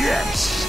yes.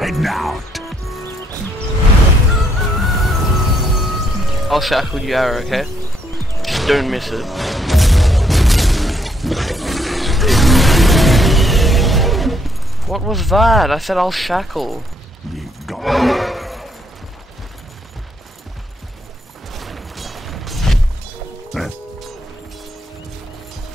Heading out. I'll shackle you, arrow, okay? Just don't miss it. What was that? I said I'll shackle. You got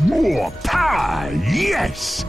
More power, yes.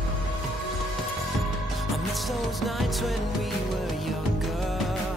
I miss those nights when we were younger.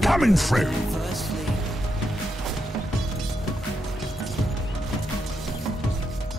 Coming through.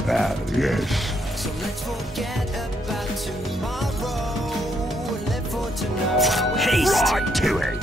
Ah, yes. so let's forget about tomorrow and live for tonight. Haste. Right to it.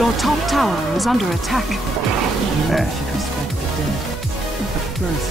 Your top tower is under attack. You should respect the dead. But first,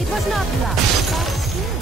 It was not love, but skill.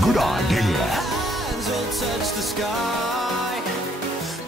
Good idea. Hands will touch the sky.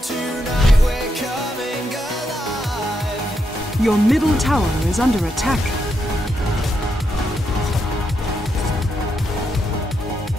Tonight we're coming alive. your middle tower is under attack.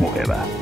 Whatever.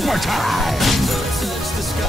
Tour time. Touch the sky.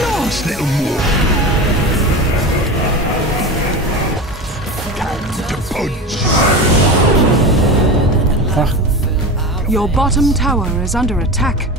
Nice little move. Time. Your bottom tower is under attack.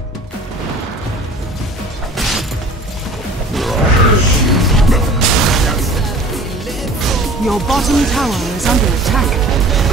Your bottom tower is under attack.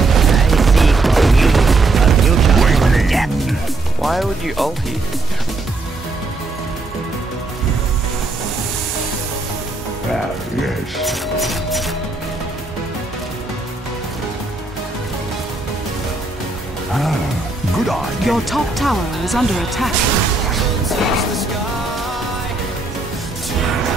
Waiting. Why would you ulti? Ah, yes. Ah, good idea. Your top tower is under attack.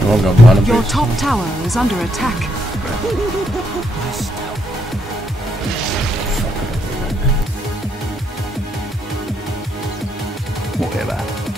Everyone Your top tower is under attack. alive.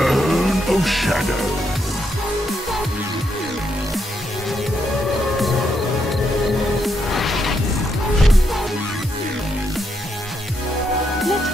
Urn of Shadow.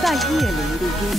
Let thy healing begin.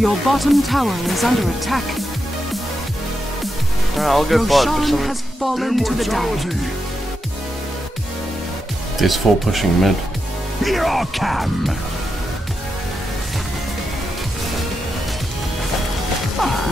Your bottom tower is under attack. Alright, I'll go bot, but Roshan has fallen to the dire. There's four pushing mid. Here I come.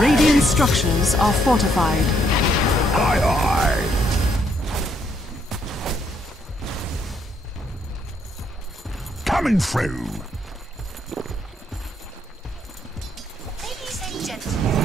Radiant structures are fortified. Aye, aye. Coming through. Ladies and gentlemen,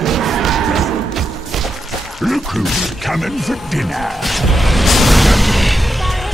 Look who's coming for dinner.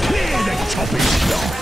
Clear the chopping block.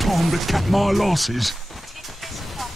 Time to cut my losses. Titus Fox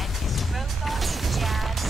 and his robot jazz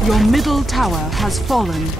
band. Your middle tower has fallen.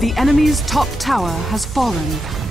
The enemy's top tower has fallen.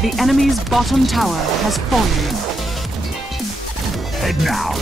The enemy's bottom tower has fallen. Heading out.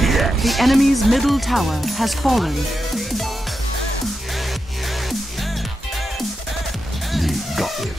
Yes! The enemy's middle tower has fallen. You got it.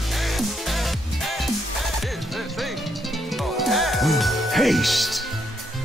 Haste!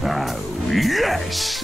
Oh, yes!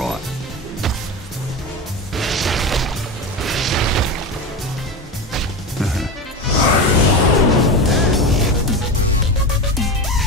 Right.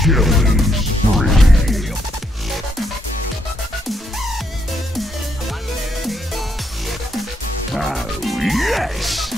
Killing spree. Oh, yes!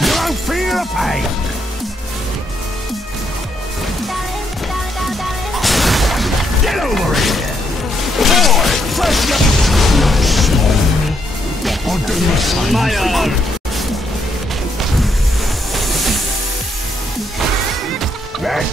You don't feel the pain! Get over here! Boy, fresh up! I'll do the same. My That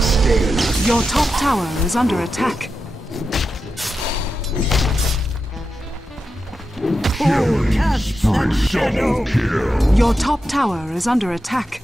stays. Your top tower is under attack. Killing spree. Double kill. Your top tower is under attack.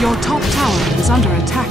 Your top tower is under attack.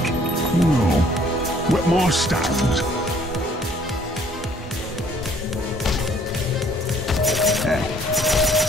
Oh, wet my stones. Eh.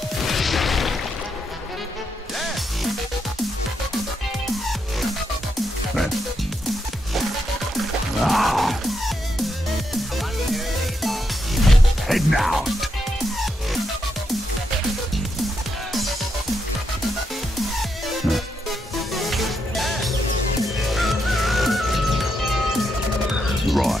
Right.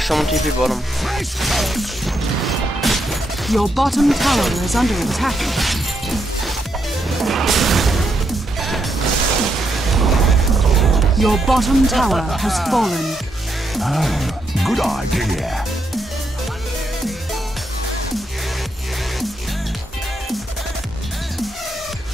Someone TP bottom. Your bottom tower is under attack. Your bottom tower has fallen. Ah, good idea.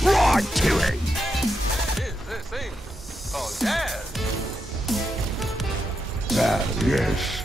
Right to it. Yes.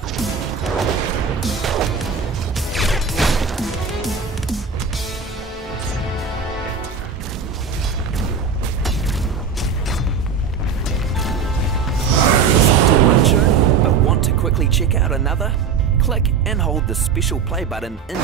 but want to quickly check out another? Click and hold the special play button in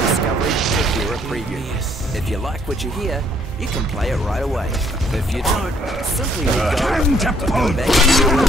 If you like what you hear, you can play it right away. If you don't, simply let go to and go back to your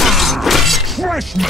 Fresh meat.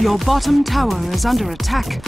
Your bottom tower is under attack.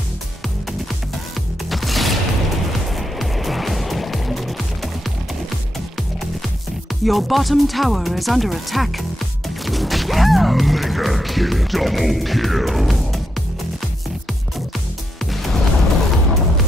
Your bottom tower is under attack. Mega kill. Double kill.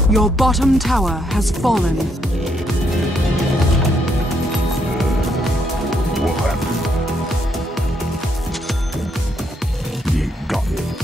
Your bottom tower has fallen. What? You got it.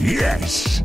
Yes!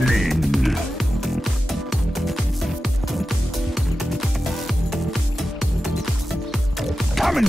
Waiting in.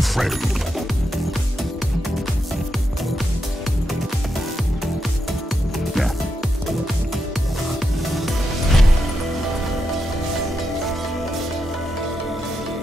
Through.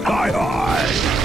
Hi, hi.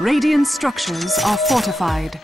Radiant structures are fortified.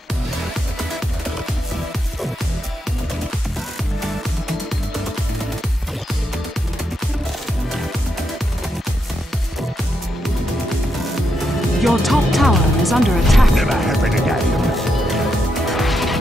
Your top tower is under attack. Never happen again.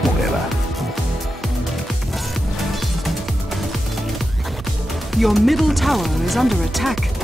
Whatever. Your middle tower is under attack.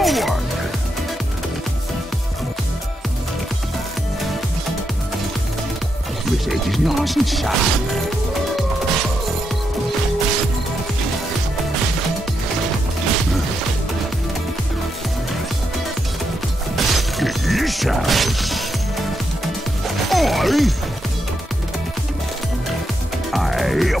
I...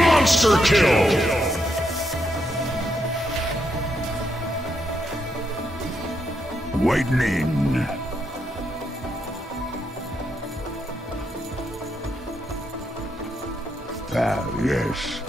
Monster kill! In. Ah, yes.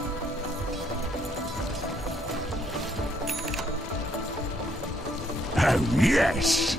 Oh, yes!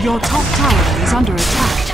Your top tower is under attack.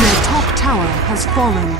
Your top tower has fallen.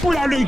Bloody!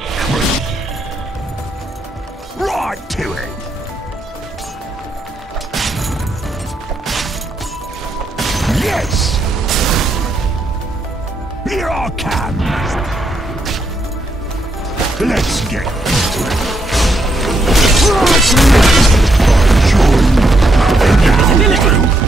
Right to it! Yes! Let's get into it!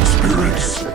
Spirits!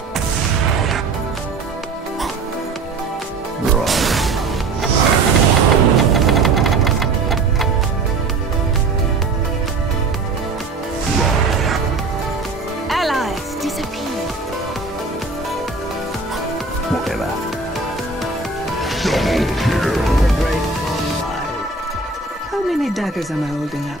Many daggers am I holding up?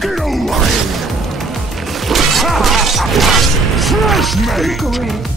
Get away! Flash me! Away.